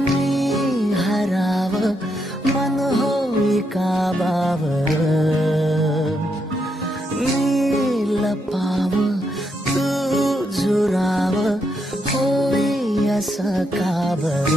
मी हराव मन होई काबाव. मी लपाव तू जुराव होई असं काबर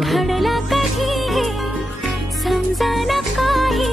घडला कधी समजा ना काही?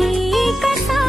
ये कसा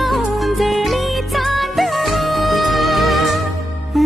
जळणी चांद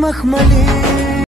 मखमली